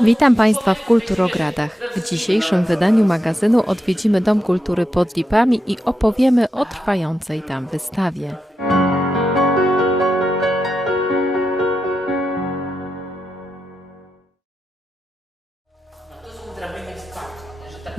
Witam Państwa w Kulturogradach. W dzisiejszym wydaniu magazynu odwiedzimy Dom Kultury pod Lipami i opowiemy o trwającej tam wystawie.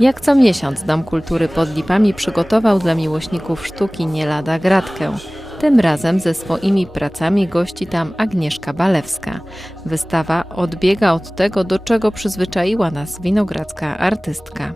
Jak co miesiąc Dom Kultury pod Lipami przygotował dla miłośników sztuki nie lada gratkę. Tym razem ze swoimi pracami gości tam Agnieszka Balewska. Wystawa odbiega od tego, do czego przyzwyczaiła nas winogradzka artystka.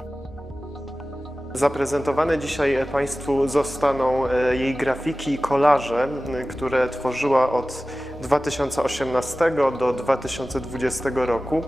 Zaprezentowane dzisiaj Państwu zostaną e, jej grafiki i kolaże, które tworzyła od 2018 do 2020 roku.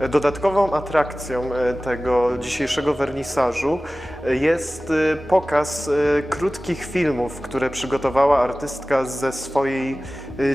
Dodatkową atrakcją e, tego dzisiejszego wernisażu e, jest e, pokaz krótkich filmów, które przygotowała artystka ze swojej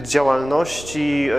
działalności,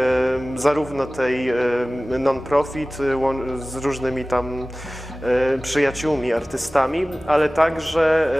zarówno tej non-profit z różnymi tam przyjaciółmi, artystami, ale także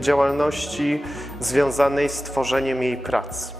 działalności związanej z tworzeniem jej prac.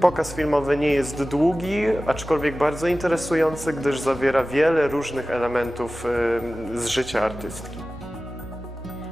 Pokaz filmowy nie jest długi, aczkolwiek bardzo interesujący, gdyż zawiera wiele różnych elementów em, z życia artystki.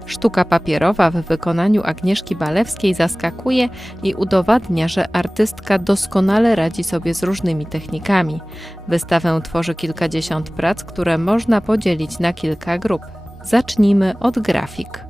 Sztuka papierowa w wykonaniu Agnieszki Balewskiej zaskakuje i udowadnia, że artystka doskonale radzi sobie z różnymi technikami. Wystawę tworzy kilkadziesiąt prac, które można podzielić na kilka grup. Zacznijmy od grafik.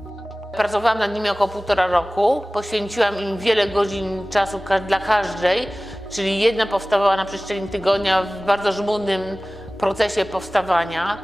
Pracowałam nad nimi około półtora roku. Poświęciłam im wiele godzin czasu dla każdej, czyli jedna powstawała na przestrzeni tygodnia w bardzo żmudnym procesie powstawania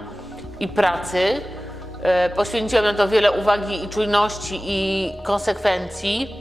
i pracy. E, Poświęciłam na to wiele uwagi i czujności i konsekwencji.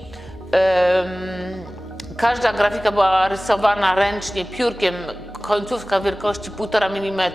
Każda grafika była rysowana ręcznie piórkiem, końcówka wielkości 1,5 mm,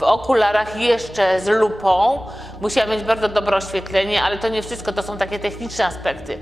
w okularach jeszcze z lupą. Musiałam mieć bardzo dobre oświetlenie, ale to nie wszystko, to są takie techniczne aspekty.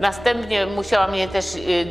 Następnie musiałam je też y,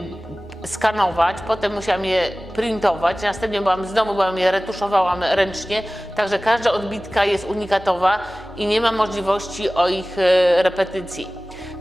skanować, potem musiałam je printować, następnie byłam z domu, byłam je retuszowałam ręcznie, także każda odbitka jest unikatowa i nie ma możliwości o ich y, repetycji.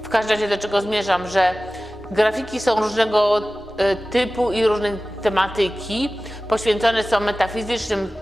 W każdym razie do czego zmierzam, że grafiki są różnego e, typu i różnej tematyki. Poświęcone są metafizycznym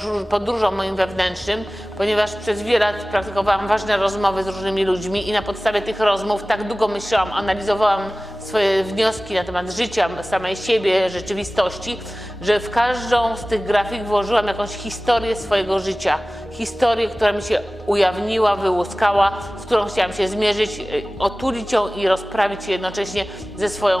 podróżom moim wewnętrznym, ponieważ przez wiele lat praktykowałam ważne rozmowy z różnymi ludźmi i na podstawie tych rozmów tak długo myślałam, analizowałam swoje wnioski na temat życia, samej siebie, rzeczywistości, że w każdą z tych grafik włożyłam jakąś historię swojego życia. Historię, która mi się ujawniła, wyłuskała, z którą chciałam się zmierzyć, y, otulić ją i rozprawić się jednocześnie ze swoją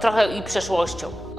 trochę i przeszłością.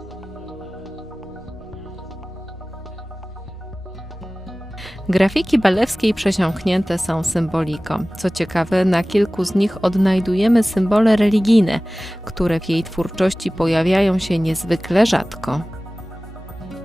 Grafiki Balewskiej przesiąknięte są symboliką. Co ciekawe, na kilku z nich odnajdujemy symbole religijne, które w jej twórczości pojawiają się niezwykle rzadko.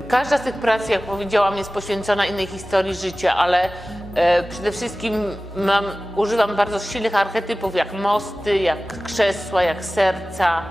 Każda z tych prac, jak powiedziałam, jest poświęcona innej historii życia, ale e, przede wszystkim mam, używam bardzo silnych archetypów, jak mosty, jak krzesła, jak serca,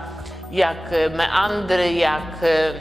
jak e, meandry, jak e,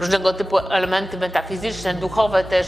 różnego typu elementy metafizyczne, duchowe też.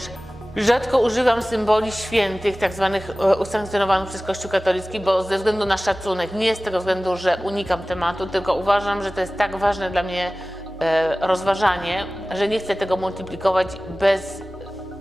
Rzadko używam symboli świętych, tak zwanych e, usankcjonowanych przez Kościół katolicki, bo ze względu na szacunek, nie z tego względu, że unikam tematu, tylko uważam, że to jest tak ważne dla mnie e, rozważanie, że nie chcę tego multiplikować bez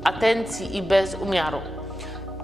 atencji i bez umiaru.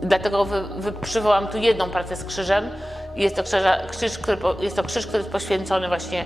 Dlatego wy, wy, przywołam tu jedną pracę z krzyżem. Jest to, krzyża, krzyż, który, jest to krzyż, który jest poświęcony właśnie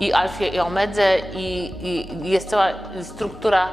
i Alfie i Omedze i, i jest cała struktura,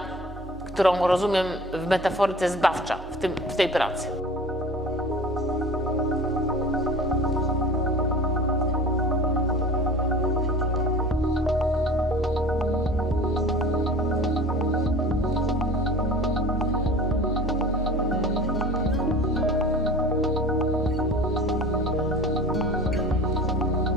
którą rozumiem w metaforyce zbawcza w, tym, w tej pracy.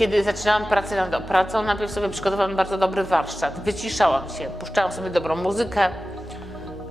Kiedy zaczynałam pracę nad pracą, najpierw sobie przygotowałam bardzo dobry warsztat. Wyciszałam się, puszczałam sobie dobrą muzykę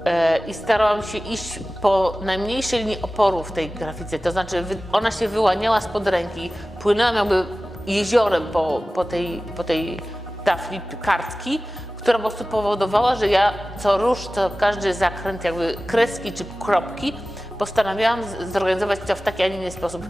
e, i starałam się iść po najmniejszej linii oporu w tej grafice. To znaczy, ona się wyłaniała spod ręki, płynęłam jakby jeziorem po, po, tej, po tej tafli kartki, która po prostu powodowała, że ja co rusz, co każdy zakręt jakby kreski czy kropki postanowiłam zorganizować to w taki, a nie inny sposób.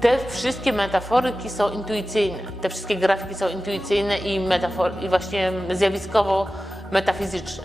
Te wszystkie metaforyki są intuicyjne, te wszystkie grafiki są intuicyjne i, metafor, i właśnie zjawiskowo metafizyczne.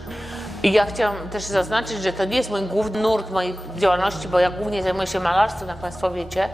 I ja chciałam też zaznaczyć, że to nie jest mój główny nurt mojej działalności, bo ja głównie zajmuję się malarstwem, jak Państwo wiecie,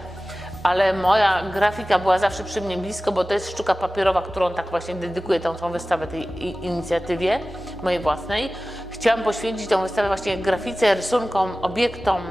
ale moja grafika była zawsze przy mnie blisko, bo to jest sztuka papierowa, którą tak właśnie dedykuję tą, tą wystawę tej inicjatywie mojej własnej. Chciałam poświęcić tą wystawę właśnie grafice, rysunkom, obiektom,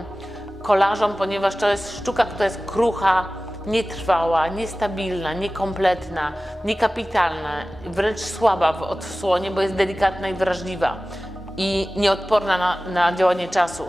kolażom, ponieważ to jest sztuka, która jest krucha, nietrwała, niestabilna, niekompletna, niekapitalna, wręcz słaba w odsłonie, bo jest delikatna i wrażliwa i nieodporna na, na działanie czasu.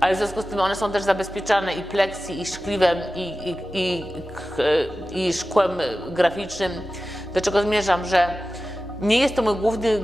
Ale w związku z tym one są też zabezpieczane i pleksji, i szkliwem, i, i, i, i szkłem graficznym. Do czego zmierzam, że nie jest to mój główny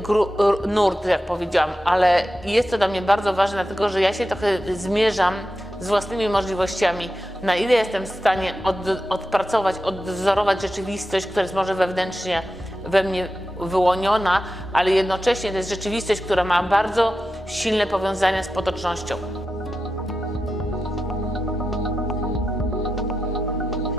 nurt, jak powiedziałam, ale jest to dla mnie bardzo ważne, dlatego że ja się trochę zmierzam z własnymi możliwościami, na ile jestem w stanie od, odpracować, odwzorować rzeczywistość, która jest może wewnętrznie we mnie wyłoniona, ale jednocześnie to jest rzeczywistość, która ma bardzo silne powiązania z potocznością.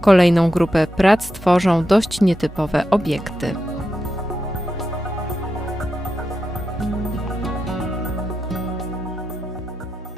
Kolejną grupę prac tworzą dość nietypowe obiekty.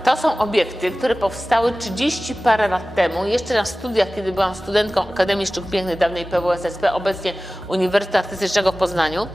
To są obiekty, które powstały 30 parę lat temu, jeszcze na studiach, kiedy byłam studentką Akademii Sztuk Pięknych, dawnej PWSSP, obecnie Uniwersytetu Artystycznego w Poznaniu.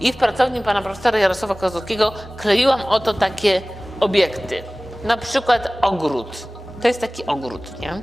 I w pracowni pana profesora Jarosława Kozłowskiego kleiłam oto takie obiekty. Na przykład ogród. To jest taki ogród, nie?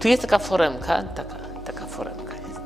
Tu jest taka foremka, taka, taka foremka jest.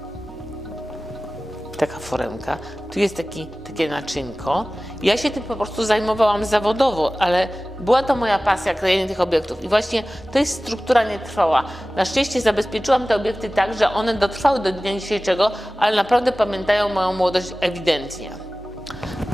Taka foremka. Tu jest taki, takie naczynko. Ja się tym po prostu zajmowałam zawodowo, ale była to moja pasja, krojenie tych obiektów. I właśnie to jest struktura nietrwała. Na szczęście zabezpieczyłam te obiekty tak, że one dotrwały do dnia dzisiejszego, ale naprawdę pamiętają moją młodość ewidentnie.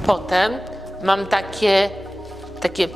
Potem mam takie, takie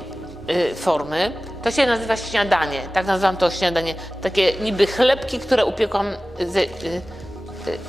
y, formy. To się nazywa śniadanie. Tak nazywam to śniadanie. Takie niby chlebki, które upiekłam z, y,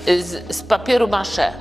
y, z, z papieru masze.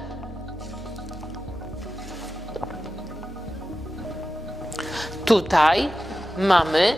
Tutaj mamy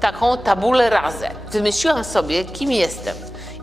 taką tabulę razę. Wymyśliłam sobie, kim jestem.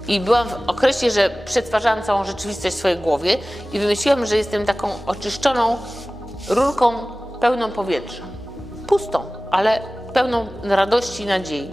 I byłam w okresie, że przetwarzałam całą rzeczywistość w swojej głowie i wymyśliłam, że jestem taką oczyszczoną rurką pełną powietrza. Pustą, ale pełną radości i nadziei.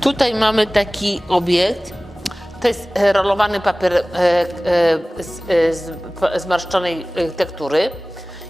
Tutaj mamy taki obiekt. To jest e, rolowany papier e, e, z, z zmarszczonej tektury.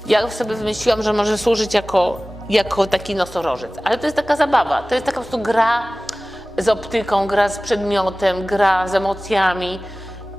Ja sobie wymyśliłam, że może służyć jako, jako taki nosorożec. Ale to jest taka zabawa. To jest taka po prostu gra z optyką, gra z przedmiotem, gra z emocjami.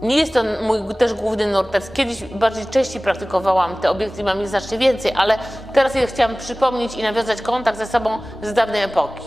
Nie jest to mój też główny nurt. Kiedyś bardziej częściej praktykowałam te obiekty, mam ich znacznie więcej, ale teraz je chciałam przypomnieć i nawiązać kontakt ze sobą z dawnej epoki.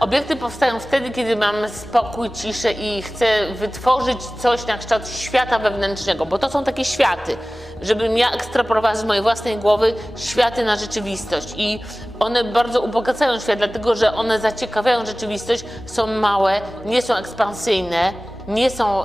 Obiekty powstają wtedy, kiedy mam spokój, ciszę i chcę wytworzyć coś na kształt świata wewnętrznego, bo to są takie światy, żebym ja ekstrapolowała z mojej własnej głowy światy na rzeczywistość. I one bardzo ubogacają świat, dlatego że one zaciekawiają rzeczywistość, są małe, nie są ekspansyjne, nie są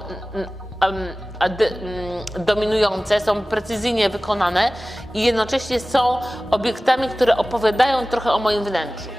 dominujące, są precyzyjnie wykonane i jednocześnie są obiektami, które opowiadają trochę o moim wnętrzu.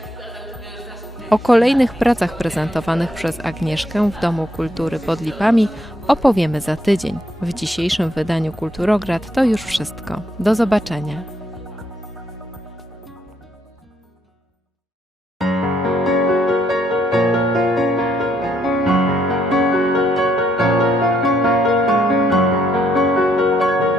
O kolejnych pracach prezentowanych przez Agnieszkę w Domu Kultury pod Lipami opowiemy za tydzień. W dzisiejszym wydaniu Kulturograd to już wszystko. Do zobaczenia.